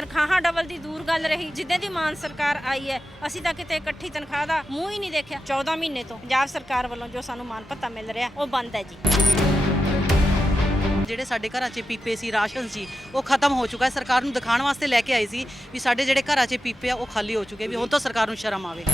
ਤਨਖਾਹਾਂ ਡਬਲ ਦੀ ਦੂਰ ਗੱਲ ਰਹੀ, ਜਿੱਦਾਂ ਦੀ ਮਾਨ ਸਰਕਾਰ ਆਈ ਹੈ, ਅਸੀਂ ਤਾਂ ਕਿਤੇ ਇਕੱਠੀ ਤਨਖਾਹ ਦਾ ਮੂੰਹ ਹੀ ਨਹੀਂ ਦੇਖਿਆ। 14 ਮਹੀਨੇ ਤੋਂ ਪੰਜਾਬ ਸਰਕਾਰ ਵੱਲੋਂ ਜੋ ਸਾਨੂੰ ਮਾਨ ਭੱਤਾ ਮਿਲ ਰਿਹਾ, ਉਹ ਬੰਦ ਹੈ ਜੀ। ਜਿਹੜੇ ਸਾਡੇ ਘਰਾਂ 'ਚ ਪੀਪੇ ਸੀ, ਰਾਸ਼ਨ ਸੀ, ਉਹ ਖਤਮ ਹੋ ਚੁੱਕਾ ਹੈ। ਸਰਕਾਰ ਨੂੰ ਦਿਖਾਉਣ ਵਾਸਤੇ ਲੈ ਕੇ ਆਏ ਸੀ ਵੀ ਸਾਡੇ ਜਿਹੜੇ ਘਰਾਂ 'ਚ ਪੀਪੇ ਆ, ਉਹ ਖਾਲੀ ਹੋ ਚੁੱਕੇ ਵੀ ਹੁਣ ਤੋਂ ਸਰਕਾਰ ਨੂੰ ਸ਼ਰਮ ਆਵੇ।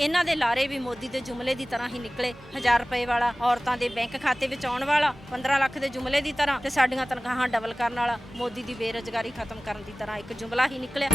ਇਹਨਾਂ ਦੇ ਲਾਰੇ ਵੀ ਮੋਦੀ ਦੇ ਜੁਮਲੇ ਦੀ ਤਰ੍ਹਾਂ ਹੀ ਨਿਕਲੇ। 1000 ਰੁਪਏ ਵਾਲਾ ਔਰਤਾਂ ਦੇ ਬੈਂਕ ਖਾਤੇ ਵਿੱਚ ਆਉਣ ਵਾਲਾ 15 ਲੱਖ ਦੇ ਜੁਮਲੇ ਦੀ ਤਰ੍ਹਾਂ ਤੇ ਸਾਡੀਆਂ ਤਨਖਾਹਾਂ ਡਬਲ ਕਰਨ ਵਾਲਾ। ਮੋਦੀ ਦੀ ਬੇਰੁਜ਼ਗਾਰੀ ਖਤਮ ਕਰਨ ਦੀ ਤਰ੍ਹਾਂ ਇੱਕ ਜੁਮਲਾ ਹੀ ਨਿਕਲਿਆ।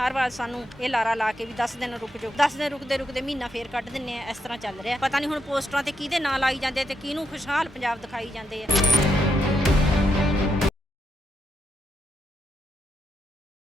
ਹਰ ਵਾਰ ਸਾਨੂੰ ਇਹ ਲਾਰਾ ਲਾ ਕੇ ਵੀ 10 ਦਿਨ ਰੁਕ ਜਾਓ। 10 ਦਿਨ ਰੁਕਦੇ ਰੁਕਦੇ ਮਹੀਨਾ ਫੇਰ ਕੱਢ ਦਿੰਨੇ ਆ, ਇਸ ਤਰ੍ਹਾਂ ਚੱਲ ਰਿਹਾ। ਪਤਾ ਨਹੀਂ ਹੁਣ ਪੋਸਟਰਾਂ ਤੇ ਕਿਹਦੇ ਨਾਂ ਲਾਈ ਜਾਂਦੇ ਤੇ ਕਿਹਨੂੰ ਖੁਸ਼ਹਾਲ ਪੰਜਾਬ ਦਿਖਾਈ ਜਾਂਦੇ ਆ।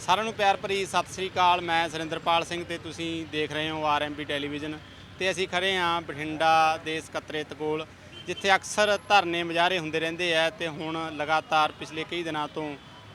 ਸਾਰਿਆਂ ਨੂੰ ਪਿਆਰ ਭਰੀ ਸਤਿ ਸ੍ਰੀ ਅਕਾਲ। ਮੈਂ ਸੁਰਿੰਦਰਪਾਲ ਸਿੰਘ ਤੇ ਤੁਸੀਂ ਦੇਖ ਰਹੇ ਹੋ ਆਰਐਮਬੀ ਟੈਲੀਵਿਜ਼ਨ ਤੇ ਅਸੀਂ ਖੜੇ ਹਾਂ ਬਠਿੰਡਾ ਦੇ ਸਕੱਤਰੇਤ ਕੋਲ, ਜਿੱਥੇ ਅਕਸਰ ਧਰਨੇ ਮੁਜ਼ਾਹਰੇ ਹੁੰਦੇ ਰਹਿੰਦੇ ਆ ਤੇ ਹੁਣ ਲਗਾਤਾਰ ਪਿਛਲੇ ਕਈ ਦਿਨਾਂ ਤੋਂ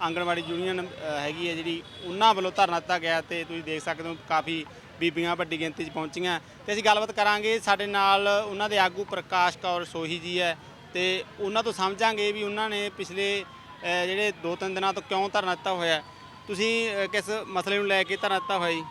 ਆਂਗਣਵਾੜੀ ਯੂਨੀਅਨ ਹੈਗੀ ਹੈ ਜਿਹੜੀ ਉਹਨਾਂ ਵੱਲੋਂ ਧਰਨਾ ਦਿੱਤਾ ਗਿਆ ਤੇ ਤੁਸੀਂ ਦੇਖ ਸਕਦੇ ਹੋ ਕਾਫੀ ਬੀਬੀਆਂ ਵੱਡੀ ਗਿਣਤੀ 'ਚ ਪਹੁੰਚੀਆਂ। ਤੇ ਅਸੀਂ ਗੱਲਬਾਤ ਕਰਾਂਗੇ ਸਾਡੇ ਨਾਲ ਉਹਨਾਂ ਦੇ ਆਗੂ ਪ੍ਰਕਾਸ਼ ਕੌਰ ਸੋਹੀ ਜੀ ਹੈ ਤੇ ਉਹਨਾਂ ਤੋਂ ਸਮਝਾਂਗੇ ਵੀ ਉਹਨਾਂ ਨੇ ਪਿਛਲੇ ਜਿਹੜੇ 2-3 ਦਿਨਾਂ ਤੋਂ ਕਿਉਂ ਧਰਨਾ ਦਿੱਤਾ ਹੋਇਆ। ਤੁਸੀਂ ਅ, ਕਿਸ ਮਸਲੇ ਨੂੰ ਲੈ ਕੇ ਧਰਨਾ ਦਿੱਤਾ ਹੋਇਆ ਜੀ?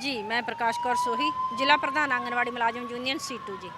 ਜੀ ਮੈਂ ਪ੍ਰਕਾਸ਼ ਕੌਰ ਸੋਹੀ ਜ਼ਿਲ੍ਹਾ ਪ੍ਰਧਾਨ ਆਂਗਨਵਾੜੀ ਮੁਲਾਜ਼ਮ ਯੂਨੀਅਨ ਸੀਟੂ ਜੀ।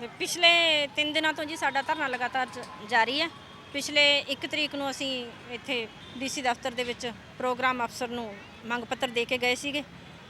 ਤੇ ਪਿਛਲੇ 3 ਦਿਨਾਂ ਤੋਂ ਜੀ ਸਾਡਾ ਧਰਨਾ ਲਗਾਤਾਰ ਜ- ਜਾਰੀ ਹੈ। ਪਿਛਲੇ 1 ਤਰੀਕ ਨੂੰ ਅਸੀਂ ਇੱਥੇ ਡੀਸੀ ਦਫ਼ਤਰ ਦੇ ਵਿੱਚ ਪ੍ਰੋਗਰਾਮ ਅਫਸਰ ਨੂੰ ਮੰਗ ਪੱਤਰ ਦੇ ਕੇ ਗਏ ਸੀਗੇ।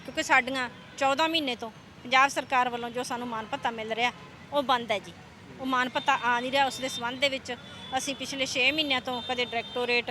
ਕਿਉਂਕਿ ਸਾਡੀਆਂ 14 ਮਹੀਨੇ ਤੋਂ ਪੰਜਾਬ ਸਰਕਾਰ ਵੱਲੋਂ ਜੋ ਸਾਨੂੰ ਮਾਨ ਭੱਤਾ ਮਿਲ ਰਿਹਾ ਉਹ ਬੰਦ ਹੈ ਜੀ। ਉਹ ਮਾਨ ਭੱਤਾ ਆ ਨਹੀਂ ਰਿਹਾ ਉਸ ਦੇ ਸੰਬੰਧ ਦੇ ਵਿੱਚ ਅਸੀਂ ਪਿਛਲੇ 6 ਮਹੀਨਿਆਂ ਤੋਂ ਕਦੇ ਡਾਇਰੈਕਟੋਰੇਟ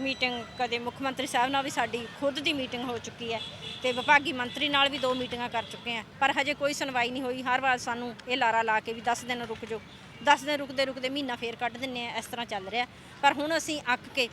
ਮੀਟਿੰਗ ਕਦੇ ਮੁੱਖ ਮੰਤਰੀ ਸਾਹਿਬ ਨਾਲ ਵੀ ਸਾਡੀ ਖੁਦ ਦੀ ਮੀਟਿੰਗ ਹੋ ਚੁੱਕੀ ਹੈ ਤੇ ਵਿਭਾਗੀ ਮੰਤਰੀ ਨਾਲ ਵੀ ਦੋ ਮੀਟਿੰਗਾਂ ਕਰ ਚੁੱਕੇ ਆ ਪਰ ਹਜੇ ਕੋਈ ਸੁਣਵਾਈ ਨਹੀਂ ਹੋਈ। ਹਰ ਵਾਰ ਸਾਨੂੰ ਇਹ ਲਾਰਾ ਲਾ ਕੇ ਵੀ 10 ਦਿਨ ਰੁਕ ਜਾਓ। 10 ਦਿਨ ਰੁਕਦੇ ਰੁਕਦੇ ਮਹੀਨਾ ਫੇਰ ਕੱਢ ਦਿੰਨੇ ਆ ਇਸ ਤਰ੍ਹਾਂ ਚੱਲ ਰਿਹਾ। ਪਰ ਹੁਣ ਅਸੀਂ ਅੱਕ ਕੇ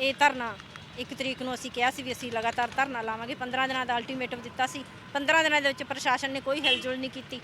ਇਹ ਧਰਨਾ ਇੱਕ ਤਰੀਕ ਨੂੰ ਅਸੀਂ ਕਿਹਾ ਸੀ ਵੀ ਅਸੀਂ ਲਗਾਤਾਰ ਧਰਨਾ ਲਾਵਾਂਗੇ। 15 ਦਿਨਾਂ ਦਾ ਅਲਟੀਮੇਟਮ ਦਿੱਤਾ ਸੀ। 15 ਦਿਨਾਂ ਦੇ ਵਿੱਚ ਪ੍ਰਸ਼ਾਸਨ ਨੇ ਕੋਈ ਹਿਲਜੁਲ ਨਹੀਂ ਕੀਤੀ।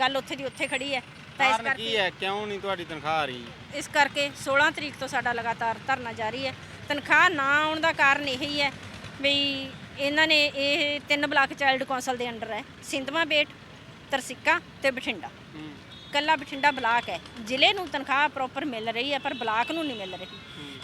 ਗੱਲ ਉੱਥੇ ਦੀ ਉੱਥੇ ਖੜੀ ਹੈ। ਤਾਂ ਇਸ ਕਾਰਨ ਕਰਕੇ ਕੀ ਹੈ? ਕਿਉਂ ਨਹੀਂ ਤੁਹਾਡੀ ਤਨਖਾਹ ਆ ਰਹੀ? ਇਸ ਕਰਕੇ 16 ਤਰੀਕ ਤੋਂ ਸਾਡਾ ਲਗਾਤਾਰ ਧਰਨਾ ਜਾਰੀ ਹੈ। ਤਨਖਾਹ ਨਾ ਆਉਣ ਦਾ ਕਾਰਨ ਇਹ ਹੀ ਹੈ ਵੀ ਇਹਨਾਂ ਨੇ ਇਹ ਤਿੰਨ ਬਲਾਕ ਚਾਈਲਡ ਕੌਂਸਲ ਦੇ ਅੰਡਰ ਹੈ। ਸਿੰਧਵਾ ਬੇਟ, ਤਰਸਿੱਕਾ ਤੇ ਬਠਿੰਡਾ। ਕੱਲਾ ਬਠਿੰਡਾ ਬਲਾਕ ਹੈ। ਜ਼ਿਲ੍ਹੇ ਨੂੰ ਤਨਖਾਹ ਪ੍ਰੋਪਰ ਮਿਲ ਰਹੀ ਹੈ, ਪਰ ਬਲਾਕ ਨੂੰ ਨਹੀਂ ਮਿਲ ਰਹੀ।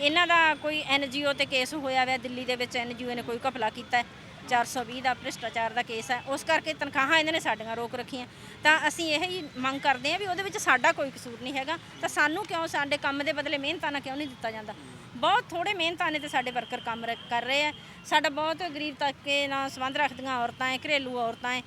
ਇਹਨਾਂ ਦਾ ਕੋਈ ਐਨਜੀਓ ਤੇ ਕੇਸ ਹੋਇਆ ਹੋਇਆ, ਦਿੱਲੀ ਦੇ ਵਿੱਚ ਐਨਜੀਓ ਨੇ ਕੋਈ ਘਪਲਾ ਕੀਤਾ ਹੈ। 420 ਦਾ ਭ੍ਰਿਸ਼ਟਾਚਾਰ ਦਾ ਕੇਸ ਹੈ। ਉਸ ਕਰਕੇ ਤਨਖਾਹਾਂ ਇਹਨਾਂ ਨੇ ਸਾਡੀਆਂ ਰੋਕ ਰੱਖੀਆਂ। ਤਾਂ ਅਸੀਂ ਇਹ ਹੀ ਮੰਗ ਕਰਦੇ ਹਾਂ ਵੀ ਉਹਦੇ ਵਿੱਚ ਸਾਡਾ ਕੋਈ ਕਸੂਰ ਨਹੀਂ ਹੈਗਾ। ਤਾਂ ਸਾਨੂੰ ਕਿਉਂ ਸਾਡੇ ਕੰਮ ਦੇ ਬਦਲੇ ਮਿਹਨਤਾਂ ਮਿਹਨਤਾਨਾ ਕਿਉਂ ਨਹੀਂ ਦਿੱਤਾ ਜਾਂਦਾ? ਬਹੁਤ ਥੋੜੇ ਮਿਹਨਤਾਨੇ ਤੇ ਸਾਡੇ ਵਰਕਰ ਕੰਮ ਰ- ਕਰ ਰਹੇ ਆ। ਸਾਡਾ ਬਹੁਤ ਗਰੀਬ ਤਬਕੇ ਨਾਲ ਸੰਬੰਧ ਰੱਖਦੀਆਂ ਔਰਤਾਂ ਹੈ ਘਰੇਲੂ ਔਰਤਾਂ ਹੈ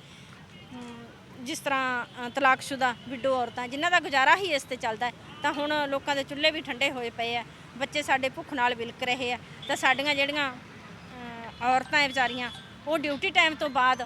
ਅਮ ਜਿਸ ਤਰ੍ਹਾਂ ਅ, ਤਲਾਕਸ਼ੁਦਾ ਵਿਡੋ ਔਰਤਾਂ ਜਿਨ੍ਹਾਂ ਦਾ ਗੁਜ਼ਾਰਾ ਹੀ ਇਸ ਤੇ ਚੱਲਦਾ ਹੈ ਤਾਂ ਹੁਣ ਲੋਕਾਂ ਦੇ ਚੁੱਲ੍ਹੇ ਵੀ ਠੰਡੇ ਹੋਏ ਪਏ ਆ। ਬੱਚੇ ਸਾਡੇ ਭੁੱਖ ਨਾਲ ਵਿਲਕ ਰਹੇ ਆ। ਤਾਂ ਸਾਡੀਆਂ ਜਿਹੜੀਆਂ ਅ, ਔਰਤਾਂ ਹੈ ਵਿਚਾਰੀਆਂ ਉਹ ਡਿਊਟੀ ਟਾਈਮ ਤੋਂ ਬਾਅਦ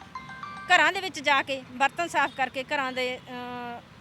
ਘਰਾਂ ਦੇ ਵਿੱਚ ਜਾ ਕੇ ਬਰਤਨ ਸਾਫ਼ ਕਰਕੇ ਘਰਾਂ ਦੇ ਅ,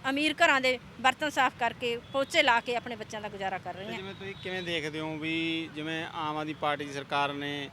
ਅਮੀਰ ਘਰਾਂ ਦੇ ਬਰਤਨ ਸਾਫ਼ ਕਰਕੇ ਪੋਚੇ ਲਾ ਕੇ ਆਪਣੇ ਬੱਚਿਆਂ ਦਾ ਗੁਜ਼ਾਰਾ ਕਰ ਤੇ ਰਹੀਆਂ ਜਿਵੇਂ ਤੁਸੀਂ ਕਿਵੇਂ ਦੇਖਦੇ ਹੋ ਵੀ ਜਿਵੇਂ ਆਮ ਆਦਮੀ ਪਾਰਟੀ ਦੀ ਸਰਕਾਰ ਨੇ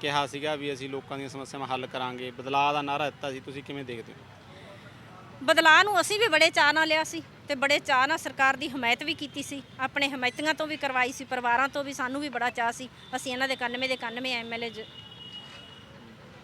ਕਿਹਾ ਸੀਗਾ ਵੀ ਅਸੀਂ ਲੋਕਾਂ ਦੀਆਂ ਸਮੱਸਿਆਵਾਂ ਹੱਲ ਕਰਾਂਗੇ ਬਦਲਾਅ ਦਾ ਨਾਰਾ ਦਿੱਤਾ ਸੀ ਤੁਸੀਂ ਕਿਵੇਂ ਦੇਖਦੇ ਹੋ? ਬਦਲਾਅ ਨੂੰ ਅਸੀਂ ਵੀ ਬੜੇ ਚਾਅ ਨਾਲ ਲਿਆ ਸੀ ਤੇ ਬੜੇ ਚਾਅ ਨਾਲ ਸਰਕਾਰ ਦੀ ਹਮਾਇਤ ਵੀ ਕੀਤੀ ਸੀ ਆਪਣੇ ਹਮਾਇਤੀਆਂ ਤੋਂ ਵੀ ਕਰਵਾਈ ਸੀ ਪਰਿਵਾਰਾਂ ਤੋਂ ਵੀ ਸਾਨੂੰ ਵੀ ਬੜਾ ਚਾਅ ਸੀ ਅਸੀਂ ਇਹਨਾਂ ਦੇ 91 ਦੇ 91 ਐਮਐਲਏ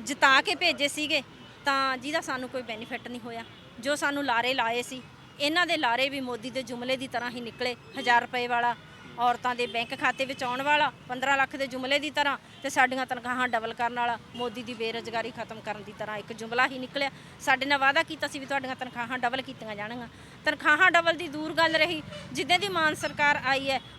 ਜਿਤਾ ਕੇ ਭੇਜੇ ਸੀਗੇ ਤਾਂ ਜਿਹਦਾ ਸਾਨੂੰ ਕੋਈ ਬੈਨੀਫਿਟ ਨਹੀਂ ਹੋਇਆ ਜੋ ਸਾਨੂੰ ਲਾਰੇ ਲਾਏ ਸੀ ਇਹਨਾਂ ਦੇ ਲਾਰੇ ਵੀ ਮੋਦੀ ਦੇ ਜੁਮਲੇ ਦੀ ਤਰ੍ਹਾਂ ਹੀ ਨਿਕਲੇ 1000 ਰੁਪਏ ਵਾਲਾ, ਔਰਤਾਂ ਦੇ ਬੈਂਕ ਖਾਤੇ ਵਿੱਚ ਆਉਣ ਵਾਲਾ 15 ਲੱਖ ਦੇ ਜੁਮਲੇ ਦੀ ਤਰ੍ਹਾਂ ਤੇ ਸਾਡੀਆਂ ਤਨਖਾਹਾਂ ਡਬਲ ਕਰਨ ਵਾਲਾ, ਮੋਦੀ ਦੀ ਬੇਰੁਜ਼ਗਾਰੀ ਖਤਮ ਕਰਨ ਦੀ ਤਰ੍ਹਾਂ ਇੱਕ ਜੁਮਲਾ ਹੀ ਨਿਕਲਿਆ। ਸਾਡੇ ਨਾਲ ਵਾਅਦਾ ਕੀਤਾ ਸੀ ਵੀ ਤੁਹਾਡੀਆਂ ਤਨਖਾਹਾਂ ਡਬਲ ਕੀਤੀਆਂ ਜਾਣਗੀਆਂ। ਤਨਖਾਹਾਂ ਡਬਲ ਦੀ ਦੂਰ ਗੱਲ ਰਹੀ, ਜਿੱਦਾਂ ਦੀ ਮਾਨ ਸਰਕਾਰ ਆਈ ਹੈ,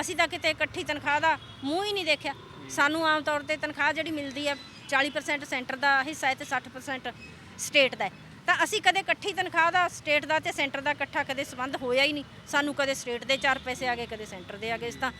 ਅਸੀਂ ਤਾਂ ਕਿਤੇ ਇਕੱਠੀ ਤਨਖਾਹ ਦਾ ਮੂੰਹ ਹੀ ਨਹੀਂ ਦੇਖਿਆ। ਸਾਨੂੰ ਆਮ ਤੌਰ ਤੇ ਤਨਖਾਹ ਜਿਹੜੀ ਮਿਲਦੀ ਹੈ 40% ਸੈਂਟਰ ਦਾ ਹਿੱਸਾ ਹੈ ਤੇ 60% ਸਟੇਟ ਦਾ ਹੈ। ਤਾਂ ਅਸੀਂ ਕਦੇ ਇਕੱਠੀ ਤਨਖਾਹ ਦਾ ਸਟੇਟ ਦਾ ਤੇ ਸੈਂਟਰ ਦਾ ਇਕੱਠਾ ਕਦੇ ਸੰਬੰਧ ਹੋਇਆ ਹੀ ਨਹੀਂ। ਸਾਨੂੰ ਕਦੇ ਸਟੇਟ ਦੇ 4 ਪੈਸੇ ਆ ਗਏ, ਕਦੇ ਸੈਂਟਰ ਦੇ ਆ ਗਏ। ਇਸ ਤਾਂ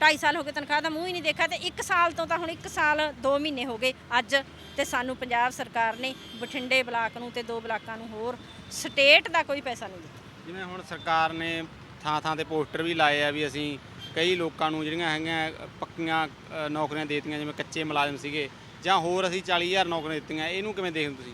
2.5 ਸਾਲ ਹੋ ਗਏ ਤਨਖਾਹ ਦਾ ਮੂੰਹ ਹੀ ਨਹੀਂ ਦੇਖਿਆ ਤੇ 1 ਸਾਲ ਤੋਂ ਤਾਂ ਹੁਣ 1 ਸਾਲ 2 ਮਹੀਨੇ ਹੋ ਗਏ ਅੱਜ ਤੇ ਸਾਨੂੰ ਪੰਜਾਬ ਸਰਕਾਰ ਨੇ ਬਠਿੰਡੇ ਬਲਾਕ ਨੂੰ ਤੇ ਦੋ ਬਲਾਕਾਂ ਨੂੰ ਹੋਰ ਸਟੇਟ ਦਾ ਕੋਈ ਪੈਸਾ ਨਹੀਂ ਦਿੱਤਾ। ਜਿਵੇਂ ਹੁਣ ਸਰਕਾਰ ਨੇ ਥਾਂ ਥਾਂ ਤੇ ਪੋਸਟਰ ਵੀ ਲਾਏ ਆ ਵੀ ਅਸੀਂ ਕਈ ਲੋਕਾਂ ਨੂੰ ਜਿਹੜੀਆਂ ਹੈਗੀਆਂ ਪੱਕੀਆਂ ਨੌਕਰੀਆਂ ਦੇ ਦਿੱਤੀਆਂ, ਜਿਵੇਂ ਕੱਚੇ ਮੁਲਾਜ਼ਮ ਸੀਗੇ ਜਾਂ ਹੋਰ ਅਸੀਂ 40000 ਨੌਕਰੀਆਂ ਦਿੱਤੀਆਂ, ਇਹਨੂੰ ਕਿਵੇਂ ਦੇਖਦੇ ਤੁਸੀਂ?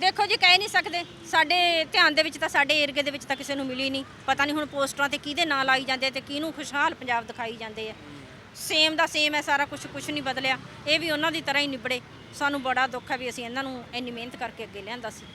ਦੇਖੋ ਜੀ ਕਹਿ ਨਹੀਂ ਸਕਦੇ। ਸਾਡੇ ਧਿਆਨ ਦੇ ਵਿੱਚ ਤਾਂ ਸਾਡੇ ਏਰੀਏ ਦੇ ਵਿੱਚ ਤਾਂ ਕਿਸੇ ਨੂੰ ਮਿਲੀ ਨਹੀਂ। ਪਤਾ ਨਹੀਂ ਹੁਣ ਪੋਸਟਰਾਂ ਤੇ ਕਿਹਦੇ ਨਾਂ ਲਾਈ ਜਾਂਦੇ ਤੇ ਕਿਹਨੂੰ ਖੁਸ਼ਹਾਲ ਪੰਜਾਬ ਦਿਖਾਈ ਜਾਂਦੇ ਆ। ਸੇਮ ਦਾ ਸੇਮ ਹੈ ਸਾਰਾ ਕੁਝ ਕੁਝ ਨਹੀਂ ਬਦਲਿਆ। ਇਹ ਵੀ ਉਹਨਾਂ ਦੀ ਤਰ੍ਹਾਂ ਹੀ ਨਿਬੜੇ। ਸਾਨੂੰ ਬੜਾ ਦੁੱਖ ਹੈ ਵੀ ਅਸੀਂ ਇਹਨਾਂ ਨੂੰ ਇੰਨੀ ਮਿਹਨਤ ਕਰਕੇ ਅੱਗੇ ਲਿਆਂਦਾ ਸੀ।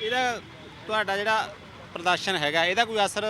ਇਹਦਾ ਤੁਹਾਡਾ ਜਿਹੜਾ ਪ੍ਰਦਰਸ਼ਨ ਹੈਗਾ ਇਹਦਾ ਕੋਈ ਅਸਰ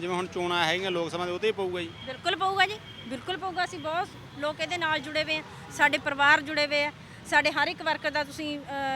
ਜਿਵੇਂ ਹੁਣ ਚੋਣਾਂ ਹੈਗੀਆਂ ਲੋਕ ਸਭਾ ਦੇ ਉਹ ਤੇ ਹੀ ਪਊਗਾ ਜੀ? ਬਿਲਕੁਲ ਪਊਗਾ ਜੀ। ਬਿਲਕੁਲ ਪਊਗਾ। ਅਸੀਂ ਬਹੁਤ ਲੋਕ ਇਹਦੇ ਨਾਲ ਜੁੜੇ ਹੋਏ ਆ। ਸਾਡੇ ਪਰਿਵਾਰ ਜੁੜੇ ਹੋਏ ਆ। ਸਾਡੇ ਹਰ ਇੱਕ ਵਰਕਰ ਦਾ ਤੁਸੀਂ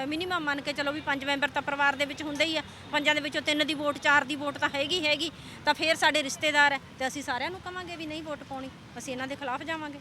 ਮਿਨੀਮਮ ਮੰਨ ਕੇ ਚਲੋ ਵੀ ਪੰਜ ਮੈਂਬਰ ਤਾਂ ਪਰਿਵਾਰ ਦੇ ਵਿੱਚ ਹੁੰਦੇ ਹੀ ਆ ਪੰਜਾਂ ਦੇ ਵਿੱਚੋਂ ਤਿੰਨ ਦੀ ਵੋਟ ਚਾਰ ਦੀ ਵੋਟ ਤਾਂ ਹੈਗੀ ਹੈਗੀ ਤਾਂ ਫਿਰ ਸਾਡੇ ਰਿਸ਼ਤੇਦਾਰ ਹੈ ਤੇ ਅਸੀਂ ਸਾਰਿਆਂ ਨੂੰ ਕਵਾਂਗੇ ਵੀ ਨਹੀਂ ਵੋਟ ਪਾਉਣੀ ਅਸੀਂ ਇਹਨਾਂ ਦੇ ਖਿਲਾਫ ਜਾਵਾਂਗੇ।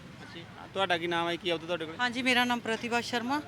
ਤੁਹਾਡਾ ਕੀ ਨਾਮ ਹੈ ਕੀ ਆਉਦਾ ਤੁਹਾਡੇ ਕੋਲ? ਹਾਂਜੀ ਮੇਰਾ ਨਾਮ ਪ੍ਰਤਿਭਾ ਸ਼ਰਮਾ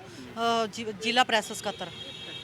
ਜ਼ਿਲ੍ਹਾ ਪ੍ਰੈਸ ਸਕੱਤਰ।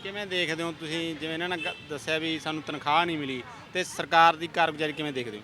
ਕਿਵੇਂ ਦੇਖਦੇ ਹੋ ਤੁਸੀਂ ਜਿਵੇਂ ਇਹਨਾਂ ਨੇ ਦੱਸਿਆ ਵੀ ਸਾਨੂੰ ਤਨਖਾਹ ਨਹੀਂ ਮਿਲੀ ਤੇ ਸਰਕਾਰ ਦੀ ਕਾਰਗੁਜ਼ਾਰੀ ਕਿਵੇਂ ਦੇਖਦੇ ਹੋ?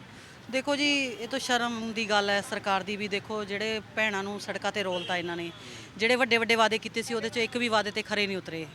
ਦੇਖੋ ਜੀ, ਇਹ ਤਾਂ ਸ਼ਰਮ ਦੀ ਗੱਲ ਹੈ, ਸਰਕਾਰ ਦੀ ਵੀ ਦੇਖੋ, ਜਿਹੜੇ ਭੈਣਾਂ ਨੂੰ ਸੜਕਾਂ ਤੇ ਰੋਲਤਾ ਇਹਨਾਂ ਨੇ, ਜਿਹੜੇ ਵੱਡੇ ਵੱਡੇ ਵਾਅਦੇ ਕੀਤੇ ਸੀ, ਉਹਦੇ 'ਚ ਇੱਕ ਵੀ ਵਾਅਦੇ ਤੇ ਖਰੇ ਨਹੀਂ ਉਤਰੇ।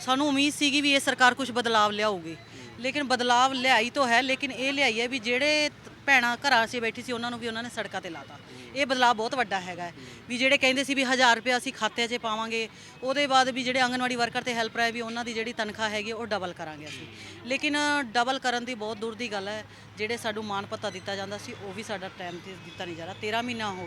ਸਾਨੂੰ ਉਮੀਦ ਸੀਗੀ ਵੀ ਇਹ ਸਰਕਾਰ ਕੁਝ ਬਦਲਾਵ ਲਿਆਊਗੀ, ਲੇਕਿਨ ਬਦਲਾਵ ਲਿਆਈ ਤਾਂ ਹੈ, ਲੇਕਿਨ ਇਹ ਲਿਆਈ ਹੈ ਵੀ ਜਿਹੜੇ ਭੈਣਾਂ ਘਰਾਂ 'ਚ ਬੈਠੀ ਸੀ, ਉਹਨਾਂ ਨੂੰ ਵੀ ਉਹਨਾਂ ਨੇ ਸੜਕਾਂ ਤੇ ਲਾਤਾ। ਇਹ ਬਦਲਾਅ ਬਹੁਤ ਵੱਡਾ ਹੈਗਾ ਹੈ। ਵੀ ਜਿਹੜੇ ਕਹਿੰਦੇ ਸੀ ਵੀ 1000 ਰੁਪਏ ਅਸੀਂ ਖਾਤੇ 'ਚ ਪਾਵਾਂਗੇ, ਉਹਦੇ ਬਾਅਦ ਵੀ ਜਿਹੜੇ ਆਂਗਨਵਾੜੀ ਵਰਕਰ ਤੇ ਹੈਲਪਰ ਹੈ ਵੀ ਉਹਨਾਂ ਦੀ ਜਿਹੜੀ ਤਨਖਾਹ ਹੈਗੀ ਉਹ ਡਬਲ ਕਰਾਂਗੇ ਅਸੀਂ। ਲੇਕਿਨ ਡਬਲ ਕਰਨ ਦੀ ਬਹੁਤ ਦੂਰ ਦੀ ਗੱਲ ਹੈ, ਜਿਹੜੇ ਸਾਨੂੰ ਮਾਨ ਪੱਤਾ ਦਿੱਤਾ ਜਾਂਦਾ ਸੀ, ਉਹ ਵੀ ਸਾਡਾ ਟਾਈਮ ਤੇ ਦਿੱਤਾ ਨਹੀਂ ਜਾ ਰਿਹਾ। 13 ਮਹੀਨਾ ਹੋ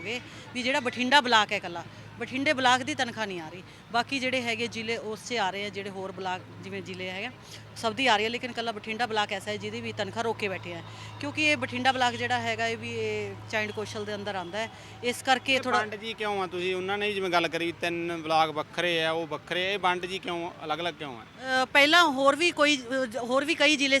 ਗਏ ਵੀ ਜਿਹੜਾ ਬਠਿੰਡਾ ਬਲਾਕ ਹੈ ਇਕੱਲਾ ਬਠਿੰਡੇ ਬਲਾਕ ਦੀ ਤਨਖਾਹ ਨਹੀਂ ਆ ਰਹੀ। ਬਾਕੀ ਜਿਹੜੇ ਹੈਗੇ ਜ਼ਿਲ੍ਹੇ ਉਸ 'ਚ ਆ ਰਹੇ ਆ ਜਿਹੜੇ ਹੋਰ ਬਲਾਕ ਜਿਵੇਂ ਜ਼ਿਲ੍ਹੇ ਹੈਗਾ ਸਭ ਦੀ ਆ ਰਹੀ ਹੈ ਲੇਕਿਨ ਇਕੱਲਾ ਬਠਿੰਡਾ ਬਲਾਕ ਐਸਾ ਹੈ ਜਿਹਦੀ ਵੀ ਤਨਖਾਹ ਰੋਕ ਕੇ ਬੈਠੇ ਆ। ਕਿਉਂਕਿ ਇਹ ਬਠਿੰਡਾ ਬਲਾਕ ਜਿਹੜਾ ਹੈਗਾ ਇਹ ਵੀ ਇਹ ਚਾਈਲਡ ਕੌਸ਼ਲ ਦੇ ਅੰਦਰ ਆਂਦਾ ਹੈ। ਇਸ ਕਰਕੇ ਥੋੜਾ ਵੰਡ ਜੀ ਕਿਉਂ ਆ ਤੁਸੀਂ? ਉਹਨਾਂ ਨੇ ਜਿਵੇਂ ਗੱਲ ਕਰੀ ਤਿੰਨ ਬਲਾਕ ਵੱਖਰੇ ਆ ਉਹ ਵੱਖਰੇ ਆ, ਇਹ ਵੰਡ ਜੀ ਕਿਉਂ ਅਲੱਗ-ਅਲੱਗ ਕਿਉਂ ਆ? ਅ, ਪਹਿਲਾਂ ਹੋਰ ਵੀ ਕੋਈ ਅ, ਹੋਰ ਵੀ ਕਈ ਜ਼ਿਲ੍ਹੇ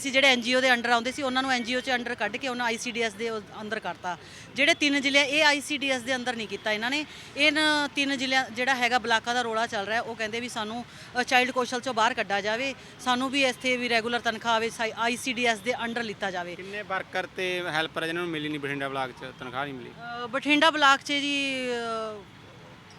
ਸੀ ਜਿਹੜੇ ਐਨਜੀਓ ਦੇ ਅੰਡਰ ਆਉਂਦੇ ਸੀ ਉਹਨਾਂ ਨੂੰ ਐਨਜੀਓ 'ਚ ਅੰਡਰ ਕੱਢ ਕੇ ਉਹਨਾਂ ਆਈਸੀਡੀਐਸ ਦੇ ਉਹ ਅੰਦਰ ਕਰਤਾ। ਜਿਹੜੇ ਤਿੰਨ ਜ਼ਿਲ੍ਹੇ ਇਹ ਆਈਸੀਡੀਐਸ ਦੇ ਅੰਦਰ ਨਹੀਂ ਕੀਤਾ ਇਹਨਾਂ ਨੇ। ਇਹਨਾਂ ਤਿੰਨ ਜ਼ਿਲ੍ਹਿਆਂ ਜਿਹੜਾ ਹੈਗਾ ਬਲਾਕਾਂ ਦਾ ਰੋਲਾ ਚੱਲ ਰਿਹਾ ਉਹ ਕਹਿੰਦੇ ਵੀ ਸਾਨੂੰ ਚਾਈਲਡ ਕੌਸ਼ਲ 'ਚੋਂ ਬਾਹਰ ਕੱਢਾ ਜਾਵੇ ਸਾਨੂੰ ਵੀ ਇੱਥੇ ਵੀ ਰੈਗੂਲਰ ਤਨਖਾਹ ਆਵੇ ਆਈਸੀਡੀਐਸ ਦੇ ਅੰਡਰ ਲਿੱਤਾ ਜਾਵੇ। ਕਿੰਨੇ ਵਰਕਰ ਤੇ ਹੈਲਪਰ ਜਿਨ੍ਹਾਂ ਨੂੰ ਮਿਲੀ ਨਹੀਂ ਬਠਿੰਡਾ ਬਲਾਕ 'ਚ ਤਨਖਾਹ ਨਹੀਂ ਮਿਲੀ? ਬਠਿੰਡਾ ਬਲਾਕ 'ਚ ਜੀ ਅ,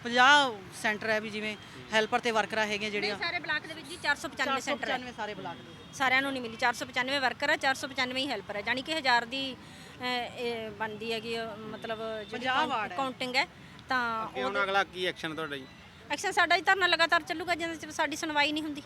50 ਸੈਂਟਰ ਹੈ ਵੀ ਜਿਵੇਂ ਹੈਲਪਰ ਤੇ ਵਰਕਰਾਂ ਹੈਗੇ ਜਿਹੜੀਆਂ। ਸਾਰੇ ਬਲਾਕ ਦੇ ਵਿੱਚ ਜੀ 495 ਸੈਂਟਰ ਹੈ। 495 ਸਾਰੇ ਬਲਾਕ ਦੇ ਸਾਰਿਆਂ ਨੂੰ ਨਹੀਂ ਮਿਲੀ 495 ਵਰਕਰ ਹੈ 495 ਹੀ ਹੈਲਪਰ ਹੈ। ਯਾਨੀ ਕਿ 1000 ਦੀ ਬਣਦੀ ਹੈਗੀ ਮਤਲਬ ਹੈ। ਕਾਊਂਟਿੰਗ ਹੈ। ਤਾਂ ਅੱਗੇ ਹੁਣ ਅਗਲਾ ਕੀ ਐਕਸ਼ਨ ਤੁਹਾਡਾ ਜੀ? ਐਕਸ਼ਨ ਸਾਡਾ ਹੀ ਧਰਨਾ ਲਗਾਤਾਰ ਚੱਲੂਗਾ ਜਿੰਨਾ ਚਿਰ ਸਾਡੀ ਸੁਣਵਾਈ ਨਹੀਂ ਹੁੰਦੀ।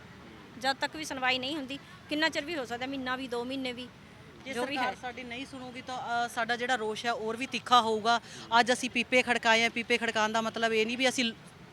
ਜਦ ਤੱਕ ਵੀ ਸੁਣਵਾਈ ਨਹੀਂ ਹੁੰਦੀ ਕਿੰਨਾ ਚਿਰ ਵੀ ਹੋ ਸਕਦਾ ਮਹੀਨਾ ਵੀ 2 ਮਹੀਨੇ ਵੀ ਜੇ ਸਰਕਾਰ ਸਾਡੀ ਨਹੀਂ ਸੁਣੂਗੀ ਤਾਂ ਅ, ਸਾਡਾ ਜਿਹੜਾ ਰੋਸ਼ ਹੈ ਹੋਰ ਵੀ ਤਿੱਖਾ ਹੋਊਗਾ। ਅੱਜ ਅਸੀਂ ਪੀਪੇ ਖੜਕਾਏ ਆ ਪੀਪੇ ਖੜਕਾਉਣ ਦਾ ਮਤਲਬ ਇਹ ਨਹੀਂ ਵੀ ਅਸੀਂ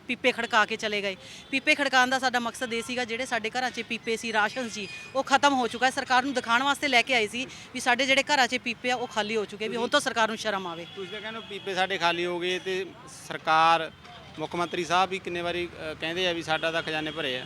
ਪੀਪੇ ਖੜਕਾ ਕੇ ਚਲੇ ਗਏ। ਪੀਪੇ ਖੜਕਾਉਣ ਦਾ ਸਾਡਾ ਮਕਸਦ ਇਹ ਸੀਗਾ ਜਿਹੜੇ ਸਾਡੇ ਘਰਾਂ 'ਚ ਪੀਪੇ ਸੀ ਰਾਸ਼ਨ ਸੀ ਉਹ ਖਤਮ ਹੋ ਚੁੱਕਾ ਹੈ। ਸਰਕਾਰ ਨੂੰ ਦਿਖਾਉਣ ਵਾਸਤੇ ਲੈ ਕੇ ਆਏ ਸੀ ਵੀ ਸਾਡੇ ਜਿਹੜੇ ਘਰਾਂ 'ਚ ਪੀਪੇ ਆ ਉਹ ਖਾਲੀ ਹੋ ਚੁੱਕੇ ਵੀ ਹੁਣ ਤਾਂ ਸਰਕਾਰ ਨੂੰ ਸ਼ਰਮ ਆਵੇ। ਤੁਸੀਂ ਤਾਂ ਕਹਿੰਦੇ ਹੋ ਪੀਪੇ ਸਾਡੇ ਖਾਲੀ ਹੋ ਗਏ ਤੇ ਸਰਕਾਰ ਮੁੱਖ ਮੰਤਰੀ ਸਾਹਿਬ ਵੀ ਕਿੰਨੇ ਵਾਰੀ ਅ, ਕਹਿੰਦੇ ਆ ਵੀ ਸਾਡਾ ਤਾਂ ਖਜ਼ਾਨੇ ਭਰੇ ਆ।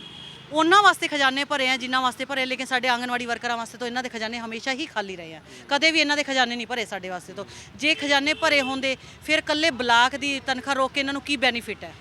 ਉਹਨਾਂ ਵਾਸਤੇ ਖਜ਼ਾਨੇ ਭਰੇ ਆ ਜਿਨ੍ਹਾਂ ਵਾਸਤੇ ਭਰੇ ਲੇਕਿਨ ਸਾਡੇ ਆਂਗਨਵਾੜੀ ਵਰਕਰਾਂ ਵਾਸਤੇ ਤਾਂ ਇਹਨਾਂ ਦੇ ਖਜ਼ਾਨੇ ਹਮੇਸ਼ਾ ਹੀ ਖਾਲੀ ਰਹੇ ਆ। ਕਦੇ ਵੀ ਇਹਨਾਂ ਦੇ ਖਜ਼ਾਨੇ ਨਹੀਂ ਭਰੇ ਸਾਡੇ ਵਾਸਤੇ ਤੋਂ। ਜੇ ਖਜ਼ਾਨੇ ਭਰੇ ਹੁੰਦੇ ਫਿਰ ਕੱਲੇ ਬਲਾਕ ਦੀ ਤਨਖਾਹ ਰੋਕ ਕੇ ਇਹਨਾਂ ਨੂੰ ਕੀ ਬੈਨੀਫਿਟ ਹੈ?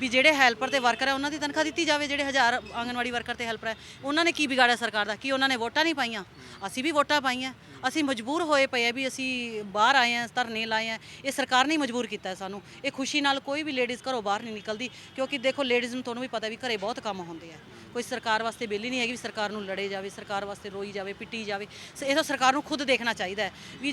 ਵੀ ਜਿਹੜੇ ਹੈਲਪਰ ਤੇ ਵਰਕਰ ਹੈ, ਉਹਨਾਂ ਦੀ ਤਨਖਾਹ ਦਿੱਤੀ ਜਾਵੇ, ਜਿਹੜੇ ਹਜ਼ਾਰ ਆਂਗਨਵਾੜੀ ਵਰਕਰ ਤੇ ਹੈਲਪਰ ਹੈ, ਉਹਨਾਂ ਨੇ ਕੀ ਵਿਗਾੜਿਆ ਸਰਕਾਰ ਦਾ? ਕੀ ਉਹਨਾਂ ਨੇ ਵੋਟਾਂ ਨਹੀਂ ਪਾਈਆਂ? ਅਸੀਂ ਵੀ ਵੋਟਾਂ ਪਾਈਆਂ। ਅਸੀਂ ਮਜਬੂਰ ਹੋਏ ਪਏ ਆ ਵੀ ਅਸੀਂ ਬਾਹਰ ਆਏ ਆ, ਧਰਨੇ ਲਾਏ ਆ। ਇਹ ਸਰਕਾਰ ਨੇ ਮਜਬੂਰ ਕੀਤਾ ਸਾਨੂੰ। ਇਹ ਖੁਸ਼ੀ ਨਾਲ ਕੋਈ ਵੀ ਲੇਡੀਜ਼ ਘਰੋਂ ਬਾਹਰ ਨਹੀਂ ਨਿਕਲਦੀ, ਕਿਉਂਕਿ ਦੇਖੋ ਲੇਡੀਜ਼ ਨੂੰ ਤੁਹਾਨੂੰ ਵੀ ਪਤਾ ਵੀ ਘਰੇ ਬਹੁਤ ਕੰਮ ਹੁੰਦੇ ਆ। ਕੋਈ ਸਰਕਾਰ ਵਾਸਤੇ ਬੇਲੀ ਨਹੀਂ ਹੈਗੀ ਵੀ ਸਰਕਾਰ ਨੂੰ ਲੜੇ ਜਾਵੇ, ਸਰਕਾਰ ਵਾਸਤੇ ਰੋਈ ਜਾਵੇ, ਪਿੱਟੀ ਜਾਵੇ। ਇਹ ਤਾਂ ਸਰਕਾਰ ਨੂੰ ਖੁਦ ਦੇਖਣਾ ਚਾਹੀਦਾ ਹੈ ਵੀ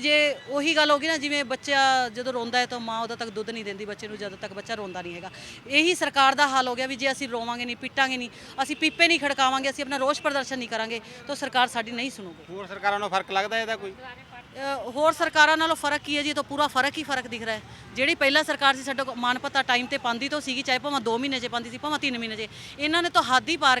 ਜੇ ਉਹੀ ਗੱਲ ਹੋ ਗਈ ਨਾ, ਜਿਵੇਂ ਬੱਚਾ ਜਦੋਂ ਰੋਂਦਾ ਹੈ ਤਾਂ ਮਾਂ ਉਦੋਂ ਤੱਕ ਦੁੱਧ ਨਹੀਂ ਦਿੰਦੀ, ਬੱਚੇ ਨੂੰ ਜਦੋਂ ਤੱਕ ਬੱਚਾ ਰੋਂਦਾ ਨਹੀਂ ਹੈਗਾ। ਇਹੀ ਸਰਕਾਰ ਦਾ ਹਾਲ ਹੋ ਗਿਆ ਵੀ ਜੇ ਅਸੀਂ ਰੋਵਾਂਗੇ ਨਹੀਂ ਪਿੱਟਾਂਗੇ ਨਹੀਂ ਅਸੀਂ ਪੀਪੇ ਨਹੀਂ ਖੜਕਾਵਾਂਗੇ ਅਸੀਂ ਆਪਣਾ ਰੋਸ ਪ੍ਰਦਰਸ਼ਨ ਨਹੀਂ ਕਰਾਂਗੇ ਤਾਂ ਸਰਕਾਰ ਸਾਡੀ ਨਹੀਂ ਸੁਣੂਗੀ। ਹੋਰ ਸਰਕਾਰਾਂ ਨੂੰ ਫ਼ਰਕ ਲੱਗਦਾ ਇਹਦਾ ਕੋਈ? ਅ, ਹੋਰ ਸਰਕਾਰਾਂ ਨਾਲੋਂ ਫ਼ਰਕ ਕੀ ਹੈ ਜੀ? ਇਹ ਤਾਂ ਪੂਰਾ ਫ਼ਰਕ ਹੀ ਫ਼ਰਕ ਦਿਖ ਰਿਹਾ ਹੈ। ਜਿਹੜੀ ਪਹਿਲਾਂ ਸਰਕਾਰ ਸੀ ਸਾਡਾ ਮਾਨ ਪਤਾ ਟਾਈਮ ਤੇ ਪਾਉਂਦੀ ਤਾਂ ਸੀਗੀ ਚਾਹੇ ਭਾਵੇਂ 2 ਮਹੀਨੇ 'ਚ ਪਾਉਂਦੀ ਸੀ ਭਾਵੇਂ 3 ਮਹੀਨੇ 'ਚ ਇਹਨਾਂ ਨੇ ਤਾਂ ਹੱਦ ਹੀ ਪਾਰ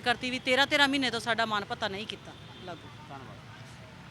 ਕਰਤੀ ਵੀ 13 13 ਮਹੀਨੇ ਤੋਂ ਸਾਡਾ ਮਾਨ ਪਤਾ ਨਹੀਂ ਕੀਤਾ ਲਾਗੂ।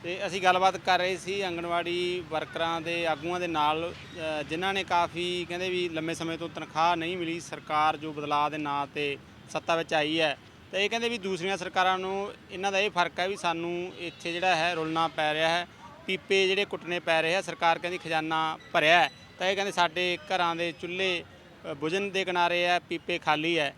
ਤੇ ਅਸੀਂ ਗੱਲਬਾਤ ਕਰ ਰਹੇ ਸੀ ਆਂਗਣਵਾੜੀ ਵਰਕਰਾਂ ਦੇ ਆਗੂਆਂ ਦੇ ਨਾਲ ਅ, ਜਿਨ੍ਹਾਂ ਨੇ ਕਾਫੀ ਕਹਿੰਦੇ ਵੀ ਲੰਮੇ ਸਮੇਂ ਤੋਂ ਤਨਖਾਹ ਨਹੀਂ ਮਿਲੀ ਸਰਕਾਰ ਜੋ ਬਦਲਾਅ ਦੇ ਨਾਂ ਤੇ ਸੱਤਾ ਵਿੱਚ ਆਈ ਹੈ। ਤੇ ਇਹ ਕਹਿੰਦੇ ਵੀ ਦੂਸਰੀਆਂ ਸਰਕਾਰਾਂ ਨੂੰ ਇਹਨਾਂ ਦਾ ਇਹ ਫ਼ਰਕ ਹੈ ਵੀ ਸਾਨੂੰ ਇੱਥੇ ਜਿਹੜਾ ਹੈ ਰੁਲਣਾ ਪੈ ਰਿਹਾ ਹੈ ਪੀਪੇ ਜਿਹੜੇ ਕੁੱਟਣੇ ਪੈ ਰਹੇ ਆ ਸਰਕਾਰ ਕਹਿੰਦੀ ਖਜ਼ਾਨਾ ਭਰਿਆ ਹੈ। ਤਾਂ ਇਹ ਕਹਿੰਦੇ ਸਾਡੇ ਘਰਾਂ ਦੇ ਚੁੱਲ੍ਹੇ ਅ, ਬੁਝਣ ਦੇ ਕਿਨਾਰੇ ਹੈ ਪੀਪੇ ਖਾਲੀ ਹੈ।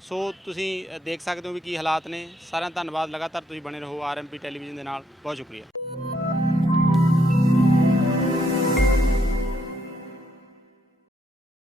ਸੋ ਤੁਸੀਂ ਅ, ਦੇਖ ਸਕਦੇ ਹੋ ਵੀ ਕੀ ਹਾਲਾਤ ਨੇ। ਸਾਰਿਆਂ ਦਾ ਧੰਨਵਾਦ ਲਗਾਤਾਰ ਤੁਸੀਂ ਬਣੇ ਰਹੋ ਆਰਐਮਪੀ ਟੈਲੀਵਿਜ਼ਨ ਦੇ ਨਾਲ। ਬਹੁਤ ਸ਼ੁਕਰੀਆ।